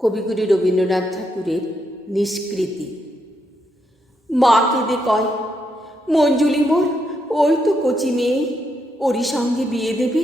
কবিগুরু রবীন্দ্রনাথ ঠাকুরের নিষ্কৃতি। মা কেঁদে কয়, মঞ্জুলি মোর, ওই তো কচি মেয়ে। ওরই সঙ্গে বিয়ে দেবে,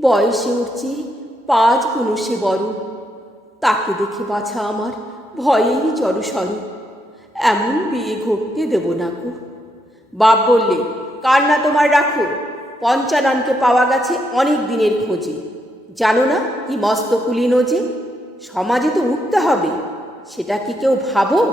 বয়সে চেয়ে পাঁচ সে বড়। তাকে দেখে বাছা আমার ভয়েরই জড়সড় এমন বিয়ে ঘটতে দেব না গো বাপ বললে কান্না তোমার রাখো, পঞ্চাননকে পাওয়া গেছে অনেক দিনের খোঁজে। জানো না কি মস্ত কুলিনো যে সমাজে তো উঠতে হবে। সেটা কি কেউ ভাবো?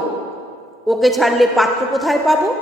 ওকে ছাড়লে পাত্র কোথায় পাবো?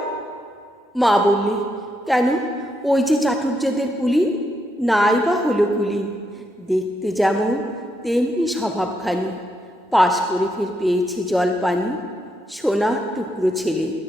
মা বললে, কেন? ওই যে চাটুর্যদের পুলি নাই বা হলো কুলি। দেখতে যেমন তেমনি স্বভাবখানি। পাশ করে ফের পেয়েছে জল পানি সোনার টুকরো ছেলে।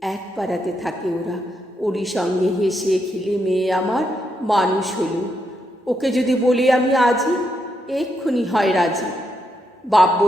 এক পাড়াতে থাকে ওরা। ওরই সঙ্গে হেসে খেলে মেয়ে আমার মানুষ হলো। ওকে যদি বলি আমি আজই এক্ষুনি হয় রাজি। বাপ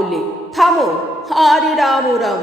থামো, আরে রাম ও রাম।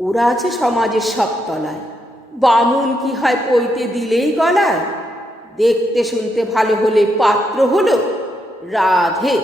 ওরা আছে সমাজের সব তলায়। বামুন কি হয় পইতে দিলেই গলায়? দেখতে শুনতে ভালো হলে পাত্র হলো রাধে।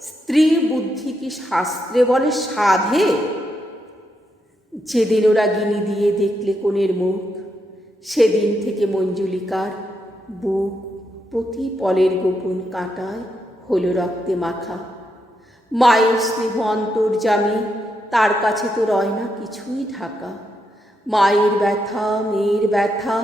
স্ত্রী বুদ্ধি কি শাস্ত্রে বলে সাধে? যেদিন ওরা গিনি দিয়ে দেখলে কোণের মুখ, সেদিন থেকে মঞ্জুলিকার বুক প্রতি পলের গোপন কাঁটায় হলো রক্তে মাখা। মায়ের স্নেহ অন্তর্জামী তার কাছে তো রয় না কিছুই ঢাকা। মায়ের ব্যথা, মেয়ের ব্যথা,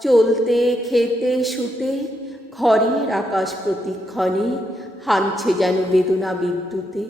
চলতে, খেতে, শুতে, ঘরের আকাশ প্রতিক্ষণে হানছে যেন বেদনা বিদ্যুতে।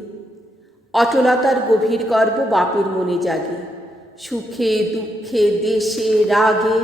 অটলতার গভীর গর্ব বাপের মনে জাগে। সুখে, দুঃখে, দেশে, রাগে,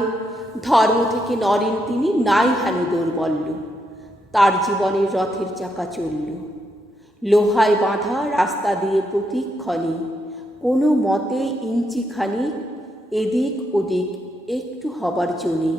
ধর্ম থেকে নরেন তিনি নাই হেন দৌর্বল্য। তার জীবনের রথের চাকা চলল। লোহায় বাঁধা রাস্তা দিয়ে প্রতিক্ষণে। কোনো মতে ইঞ্চিখানি এদিক ওদিক একটু হবার জন্যে।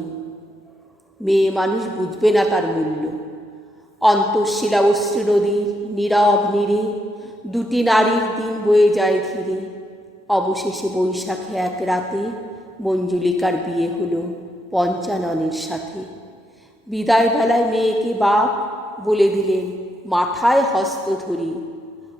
মেয়ে মানুষ বুঝবে না তার মূল্য। অন্তঃশিলা অশ্রু নদীর নীরব নীরে দুটি নারীর দিন বয়ে যায় ধীরে। অবশেষে বৈশাখে এক রাতে মঞ্জুলিকার বিয়ে হলো পঞ্চাননের সাথে। বিদায় বেলায় মেয়েকে বাপ বলে দিলেন মাথায় হস্ত ধরি।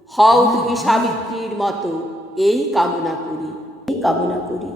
হও তুমি সাবিত্রীর মতো এই কামনা করি। এই কামনা করি।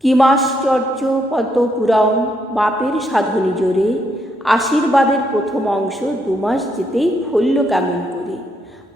কিমাশ্চর্য কত পুরাণ বাপের সাধনী জোরে আশীর্বাদের প্রথম অংশ দুমাস যেতেই ফলল কেমন করে।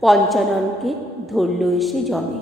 পঞ্চাননকে ধরল এসে জমে।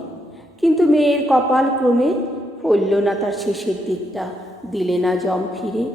কিন্তু মেয়ের কপাল ক্রমে ফলল না তার শেষের দিকটা। দিলে না জম ফিরে।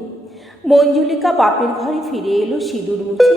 মঞ্জুলিকা বাপের ঘরে ফিরে এলো সিঁদুর মুছে।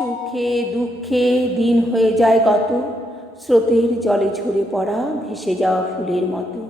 সুখে দুঃখে দিন হয়ে যায় গত স্রোতের জলে ঝরে পড়া, ভেসে যাওয়া ফুলের মতো।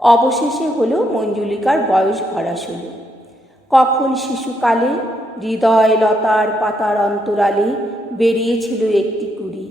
অবশেষে হলো মঞ্জুলিকার বয়স ভরা ষোলো কখন শিশুকালে হৃদয় লতার পাতার অন্তরালে বেরিয়েছিল একটি কুড়ি,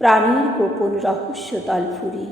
প্রাণীর গোপন রহস্য তালফুরি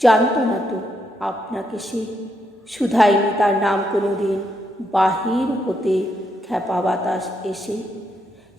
জানত না তো আপনাকে সে, শুধায়নি তার নাম কোনো দিন বাহির হতে খ্যাপা বাতাস এসে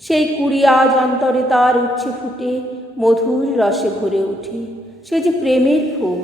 সেই কুড়ি আজ অন্তরে তার উচ্ছে ফুটে, মধুর রসে ভরে ওঠে সে যে প্রেমের ফুল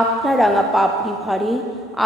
আপনার রাঙা পাপড়ি ভারে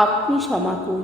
আপনি সমাকুল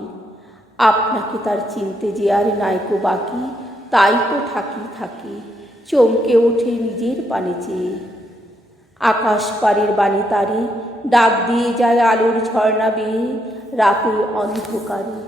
আপনাকে তার চিনতে যে আর নায়কো বাকি, তাই তো থাকি থাকি, চমকে ওঠে নিজের পানে চেয়ে। আকাশ পারের বাণী তারে, ডাক দিয়ে যায় আলোর ঝর্ণা বেয়ে, রাতে অন্ধকারে।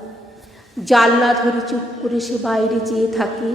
জানলা ধরে চুপ করে সে বাইরে চেয়ে থাকে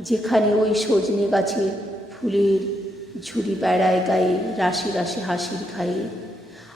যেখানে ওই সজনে গাছের ফুলের ঝুড়ি বেড়ায় গায়ে রাশি রাশি হাসির খায়ে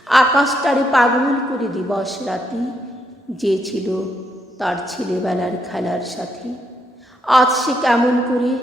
আকাশটারে পাগল করে দিবস রাতি যে ছিল তার ছেলেবেলার খেলার সাথে। আজ সে কেমন করে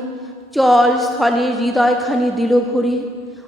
জল স্থলে হৃদয়খানি দিল ভরে,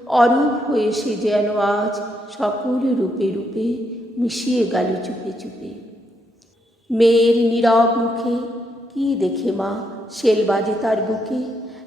অরূপ হয়ে সে যেন আজ সকল রূপে রূপে মিশিয়ে গেল চুপে চুপে। মেয়ের নীরব মুখে কি দেখে মা শেল বাজে তার বুকে।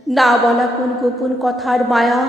না বলা কোন গোপন কথার মায়া,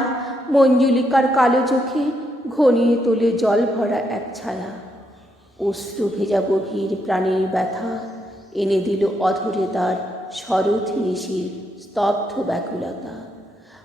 মঞ্জুলিকার কালো চোখে ঘনিয়ে তোলে জল ভরা এক ছায়া। অশ্রু ভেজা গভীর প্রাণের ব্যথা এনে দিল অধরে তার শরৎ নিশির স্তব্ধ ব্যাকুলতা।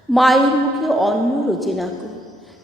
মায়ের মুখে অন্ন রোজে নাকো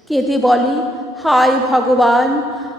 কেঁদে বলে, হায় ভগবান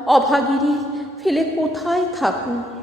অভাগিরি ফেলে কোথায় থাকো?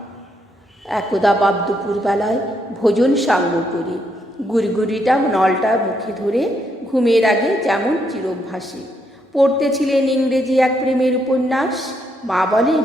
একদা বাপ দুপুরবেলায় ভোজন সাঙ্গ করে। গুড়গুড়িটা নলটা মুখে ধরে ঘুমের আগে যেমন চিরভ্যাসী। পড়তেছিলেন ইংরেজি এক প্রেমের উপন্যাস। মা বলেন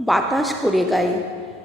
বাতাস করে গায়ে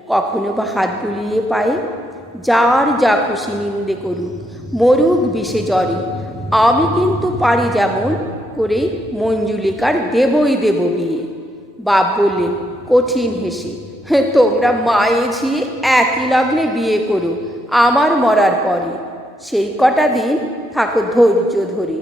কখনো বা হাত বুলিয়ে পায়ে। যার যা খুশি নিন্দে করুক মরুক বিষে জ্বরে। আমি কিন্তু পারি যেমন করে মঞ্জুলিকার দেবই দেব বিয়ে। বাপ বললেন কঠিন হেসে। "হ্যাঁ, তোমরা মায়ে ঝিয়ে একই লগ্নে বিয়ে করো, আমার মরার পরে সেই কটা দিন থাকো ধৈর্য ধরে।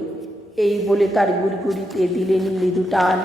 এই বলে তার গুড়গুড়িতে দিলেন মৃদু টান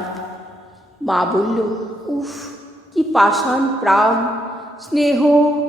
মা বলল, উফ, কি পাষাণ প্রাণ। স্নেহ,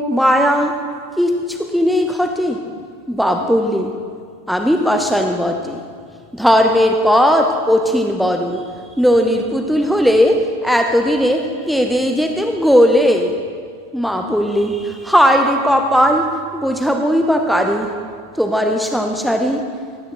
মায়া, কিচ্ছু কিনেই ঘটে? বাপ বললেন, আমি পাষাণ বটে। ধর্মের পথ কঠিন বড়। ননির পুতুল হলে এতদিনে কেঁদেই যেতেম গোলে। মা বললেন হায় রে কপাল, বোঝাবই বা কারে? তোমার এই সংসারে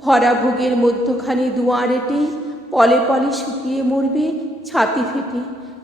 ভরা ভোগের মধ্যখানে দুয়ারেটে পলে পলে শুকিয়ে মরবে ছাতি ফেটে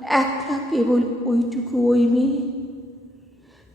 একলা কেবল ওইটুকু ওই মেয়ে।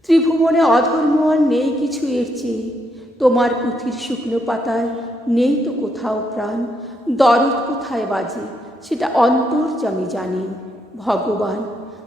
ত্রিভুবনে অধর্ম আর নেই কিছু এর চেয়ে। তোমার পুঁথির শুকনো পাতায় নেই তো কোথাও প্রাণ। দরদ কোথায় বাজে? সেটা অন্তর্জামী জানেন ভগবান,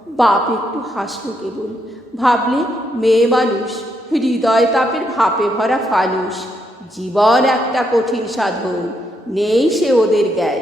বাপ একটু হাসলো কেবল। ভাবলে, মেয়ে মানুষ, হৃদয় তাপের ভাপে ভরা ফানুষ জীবন একটা কঠিন সাধন, নেই সে ওদের জ্ঞান।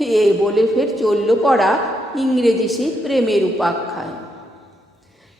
এ বলে ফের চলল পড়া ইংরেজি সে প্রেমের উপাখ্যান।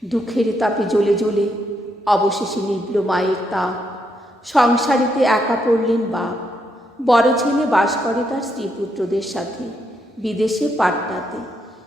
দুঃখের তাপে জ্বলে জ্বলে অবশেষে নিবল মায়ের তাপ। সংসারেতে একা পড়লেন বাপ। বড় ছেলে বাস করে তার স্ত্রীপুত্রদের সাথে। বিদেশে পাটনাতে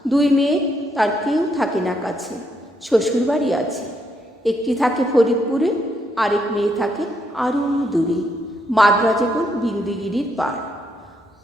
দুই মেয়ে, তার কেউ থাকে না কাছে, শ্বশুরবাড়ি আছে। একটি থাকে ফরিদপুরে, আরেক মেয়ে থাকে আরও দূরে মাদ্রাজে কোন বিন্দুগিরির পার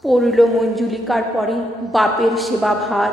পড়ল মঞ্জুলিকার পরে বাপের সেবা ভার।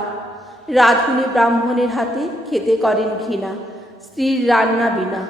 রাধুনী ব্রাহ্মণের হাতে খেতে করেন ঘৃণা, স্ত্রীর রান্না বিনা।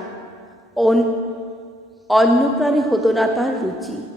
অন- অন্য প্রাণে হতো না তার রুচি।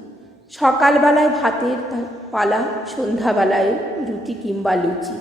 সকালবেলায় ভাতের পালা, সন্ধ্যাবেলায় রুটি কিংবা লুচি।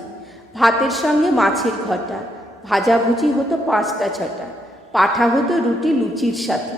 ভাতের সঙ্গে মাছের ঘটা। ভাজাভুজি হতো পাঁচটা, ছটা। পাঠা হতো রুটি, লুচির সাথে।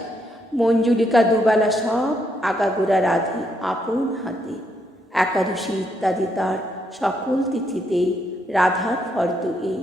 মঞ্জুলিকা দুবেলা সব আগাগোড়া রাধে আপন হাতে। একাদশী ইত্যাদি তার সকল তিথিতেই রাধার ফর্দ এই।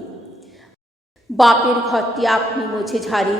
বাপের ঘরটি আপনি মোছে ঝাড়ে,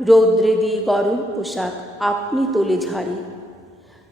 রৌদ্রে দিয়ে গরম পোশাক আপনি তোলে ঝাড়ে।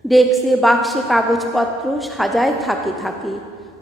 ডেস্কে বাক্সে কাগজপত্র সাজায় থাকে থাকে।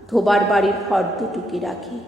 ধোবার বাড়ির ফর্দ টুকে রাখে।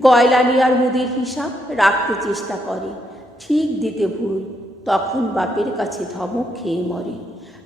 গয়লানি আর মুদির হিসাব রাখতে চেষ্টা করে। ঠিক দিতে ভুল, তখন বাপের কাছে ধমক খেয়ে মরে।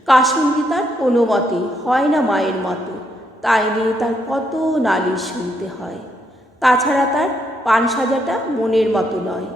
কাসুন্দি তার কোনো মতে, হয় না মায়ের মতো। তাই নিয়ে তার কত নালিশ শুনতে হয়। তাছাড়া তার পান সাজাটা মনের মতো নয়।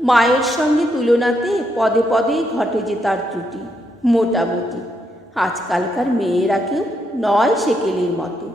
মায়ের সঙ্গে তুলনাতে পদে পদে ঘটে যে তার ত্রুটি, মোটামুটি। আজকালকার মেয়েরা কেউ নয় সেকেলের মতো।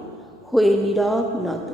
হয়ে নীরব নত।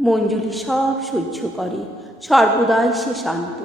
মঞ্জুরি সব সহ্য করে। সর্বদাই সে শান্ত।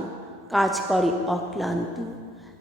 কাজ করে অক্লান্ত।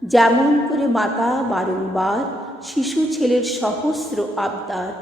যেমন করে মাতা বারংবার শিশু ছেলের সহস্র আবদার।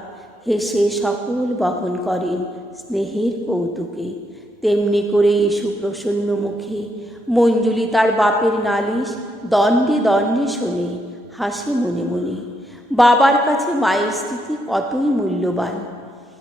হেসে সকল বহন করেন স্নেহের কৌতুকে। তেমনি করে সুপ্রসন্ন মুখে মঞ্জুলি তার বাপের নালিশ দণ্ডে দণ্ডে শোনে, হাসে মনে মনে। বাবার কাছে মায়ের স্মৃতি কতই মূল্যবান।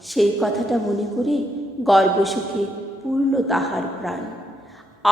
সেই কথাটা মনে করে গর্বসুখে পূর্ণ তাহার প্রাণ।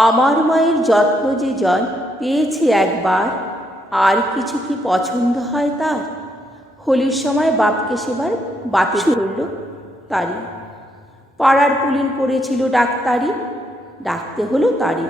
আমার মায়ের যত্ন যে জন পেয়েছে একবার, আর কিছু কি পছন্দ হয় তার? হোলির সময় বাপকে সেবার বাতি ধরল তারই পাড়ার পুলিন পড়েছিল ডাক্তারি, ডাকতে হলো তারই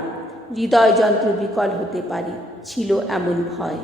হৃদয় যন্ত্র বিকল হতে পারে, ছিল এমন ভয়।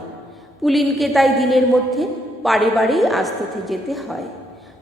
পুলিনকে তাই দিনের মধ্যে বাড়ি বাড়ি আসতে যেতে হয়।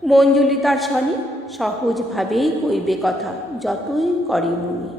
মঞ্জুলি তার শনি সহজভাবেই কইবে কথা, যতই করে মনি,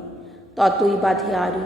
ততই বাধে আরও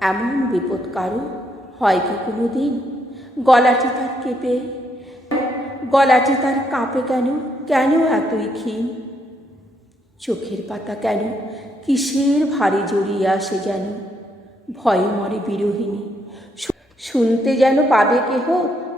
এমন বিপদ কারও হয় কি কোনো দিন গলাটি তার কেঁপে, গলাটি তার কাঁপে কেন? কেন এতই ক্ষীণ? চোখের পাতা কেন? কিসের ভারী জড়িয়ে আসে যেন? ভয়ে মরে বিরোহিনী শুনতে যেন পাবে কেহ?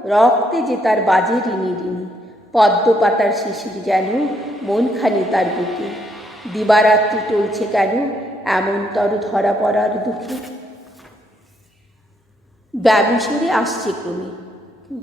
রক্তে যে তার বাজে ঋণী ঋণী পদ্ম পাতার শিশির যেন মনখানি তার বুকে। দিবারাত্রি টলছে কেন এমন তর ধরা পড়ার দুঃখে? ব্যবিসরে আসছে ক্রমে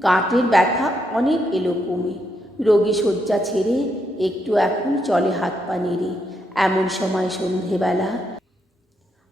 গাঁটের ব্যথা অনেক এলো কমে। রোগী শয্যা ছেড়ে একটু এখন চলে হাত পা নেড়ে, এমন সময় সন্ধেবেলা।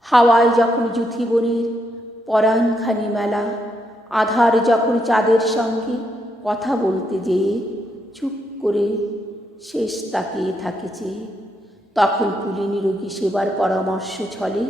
হাওয়ায় যখন জুথি বনের পরাণখানি মেলা আধার যখন চাঁদের সঙ্গে কথা বলতে যেয়ে চুপ করে শেষ তাকিয়ে থাকে চেয়ে তখন পুলিনী রোগী সেবার পরামর্শ ছলে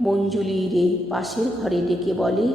মঞ্জুলি রে পাশের ঘরে ডেকে বলে,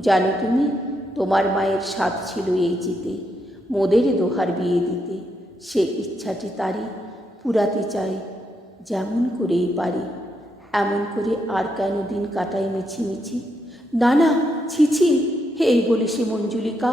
জানো তুমি, তোমার মায়ের স্বাদ ছিল এই জিতে। মোদের দোহার বিয়ে দিতে। সে ইচ্ছাটি তারই পুরাতে চায়, যেমন করেই পারি। এমন করে আর কেন দিন কাটাই মিছিমিছি? না না ছিছি এই বলে সে মঞ্জুলিকা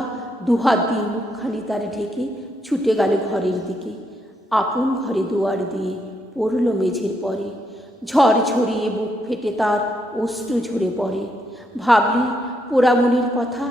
দুহাত দিয়ে মুখখানি তার ঢেকে ছুটে গেল ঘরের দিকে। আপন ঘরে দুয়ার দিয়ে পড়ল মেঝের পরে। ঝড় ঝরিয়ে বুক ফেটে তার অশ্রু ঝরে পড়ে। ভাবলি, পোড়ামনির কথা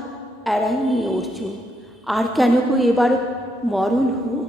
এড়াই নিয়ে চোখ আর কেন কো এবার মরণ হোক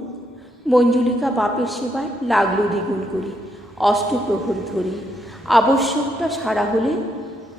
মঞ্জুলিকা বাপের সেবায় লাগল দ্বিগুণ করে, অষ্টপ্রহর ধরে। আবশ্যকটা সারা হলে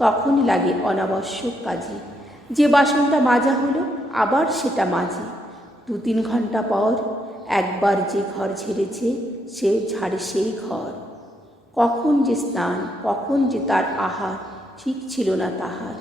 তখন লাগে অনাবশ্যক কাজে। যে বাসনটা মাজা হলো, আবার সেটা মাজে। দু তিন ঘণ্টা পর একবার যে ঘর ঝেড়েছে, সে ঝাড়ে সেই ঘর। কখন যে স্নান, কখন যে তার আহার, ঠিক ছিল না তাহার।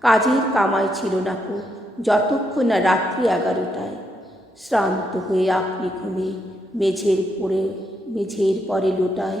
কাজের কামাই ছিল না কো, যতক্ষণ না রাত্রি এগারোটায়। শ্রান্ত হয়ে আপনি ঘুমে, মেঝের পরে মেঝের পরে লোটায়।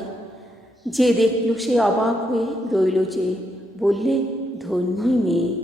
যে দেখল সে অবাক হয়ে রইল যে, বললে, ধন্যী মেয়ে।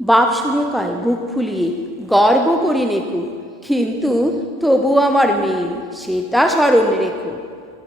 বাপ শুনে কয়, বুক ফুলিয়ে, গর্ব করি নেকু, কিন্তু তবু আমার মেয়ে, সেটা স্মরণ রেখো।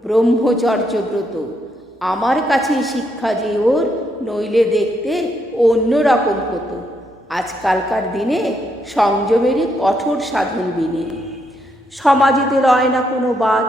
ব্রহ্মচর্য ব্রত, আমার কাছে শিক্ষা যে ওর, নইলে দেখতে অন্য রকম হতো। আজকালকার দিনে সংযমেরই কঠোর সাধন বিনে। সমাজেতে রয় না কোনো বাদ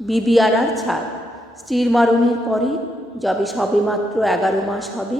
বিবিয়ানার ছাদ স্ত্রীর মরণের পরে, যবে সবে মাত্র এগারো মাস হবে,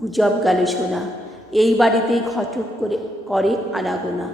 গুজব গেল শোনা এই বাড়িতেই ঘটক করে করে আনাগোনা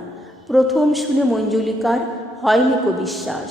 প্রথম শুনে মঞ্জুলিকার হয়নি কো বিশ্বাস।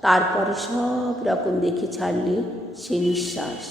তারপরে সব রকম দেখে ছাড়লে সে নিঃশ্বাস।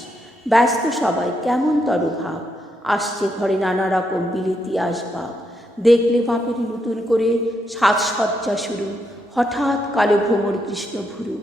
ব্যস্ত সবাই, কেমন ভাব আসছে ঘরে নানা রকম বিলেতি আসবাব। দেখলে বাপের নতুন করে সাজসজ্জা শুরু। হঠাৎ কালো ভ্রমর কৃষ্ণ ভুরু।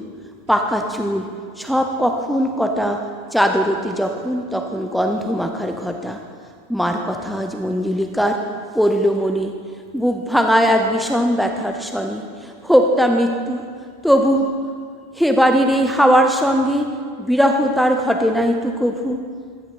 পাকা চুল, সব কখন কটা চাদরতি যখন তখন গন্ধ মাখার ঘটা। মার কথা আজ মঞ্জুলিকার পড়ল মনে। বুক ভাঙায় এক বিষম ব্যথার শনি। হোক তা মৃত্যু। তবু হে বাড়ির এই হাওয়ার সঙ্গে বিরহ তার ঘটে নাই তু কভু।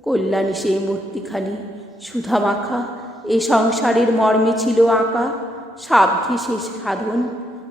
কল্যাণী সেই মূর্তিখানি সুধা মাখা এ সংসারের মর্মে ছিল আঁকা। সাবধি সে সাধন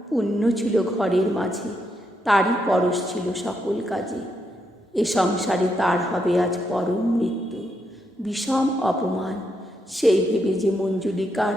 পুণ্য ছিল ঘরের মাঝে। তারই পরশ ছিল সকল কাজে। এ সংসারে তার হবে আজ পরম মৃত্যু। বিষম অপমান। সেই ভেবে যে মঞ্জুলিকার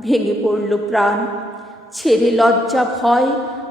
ভেঙে পড়ল প্রাণ। ছেড়ে লজ্জা ভয়,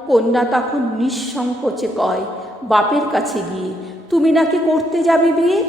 কন্যা তখন নিঃসংকোচে কয়, বাপের কাছে গিয়ে তুমি নাকি করতে যাবে বিয়ে?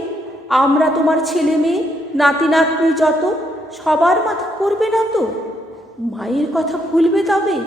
আমরা তোমার ছেলে মেয়ে, নাতি নাতনি যত, সবার মাথা করবে না তো? মায়ের কথা ভুলবে তবে?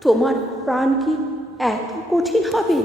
তোমার প্রাণ কি এত কঠিন হবে?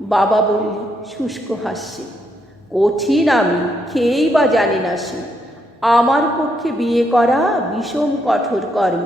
বাবা বললে, শুষ্ক হাসছে কঠিন আমি খেয়েই বা জানি না সে। আমার পক্ষে বিয়ে করা বিষম কঠোর কর্ম,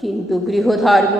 কিন্তু গৃহধর্ম,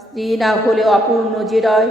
স্ত্রী না হলে অপূর্ণ যে রয়।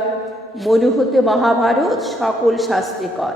মনু হতে মহাভারত সকল শাস্ত্রে কর।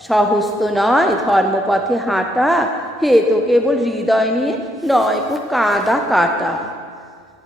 সহস্ত নয় ধর্মপথে হাঁটা, হে তো কেবল হৃদয় নিয়ে নয় কো কাঁদা কাটা।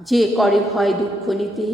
যে করে ভয় দুঃখ নিতে,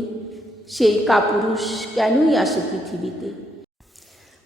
সেই কাপুরুষ কেনই আসে পৃথিবীতে?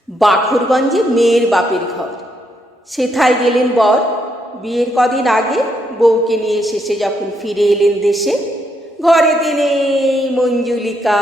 বাখরগঞ্জে মেয়ের বাপের ঘর। সেথায় গেলেন বর। বিয়ের কদিন আগে বউকে নিয়ে শেষে যখন ফিরে এলেন দেশে, ঘরে নেই মঞ্জুলিকা।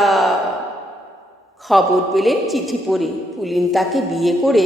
খবর পেলেন চিঠি পড়ে। পুলিন তাকে বিয়ে করে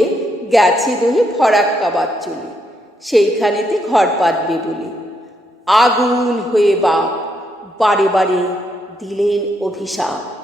গেছে দোহে ফরাক্কাবাদ চলে সেইখানেতে ঘর পাতবে বলে। আগুন হয়ে বাপ বারে বারে দিলেন অভিশাপ।